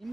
So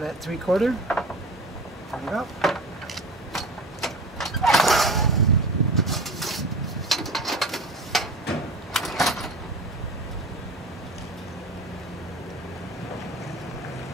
that three quarter, turn it up.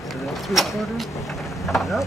So that three quarter, turn it up.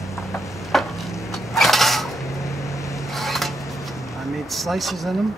I made slices in them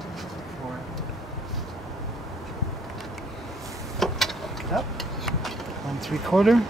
three quarter.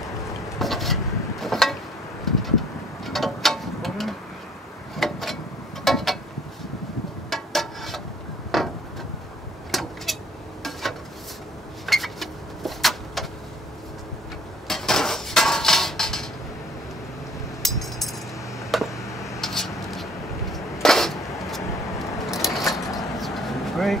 Right.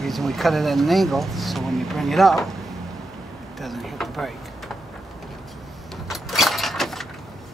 Reason we cut it at an angle, so when you bring it up, it doesn't hit the brake.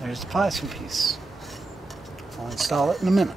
There's the plastic piece. I'll install it in a minute.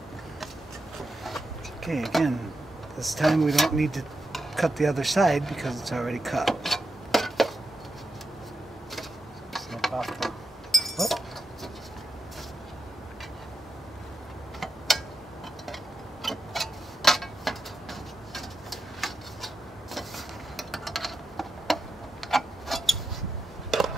Okay, again, this time we don't need to cut the other side because it's already cut. Snip off the,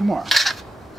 More.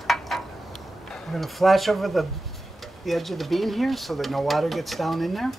I'm going to flash over the, the edge of the beam here so that no water gets down in there.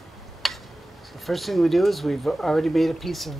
So the first thing we do is we've already made a piece of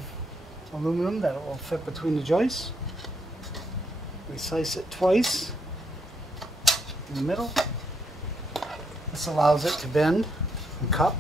aluminum that will fit between the joists. We slice it twice in the middle. This allows it to bend and cup.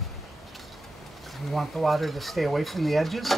We want the water to stay away from the edges.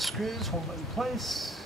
Screws hold it in place.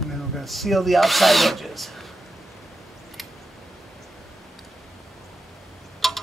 And then we're going to seal the outside edges. Going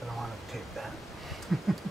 to want to tape that.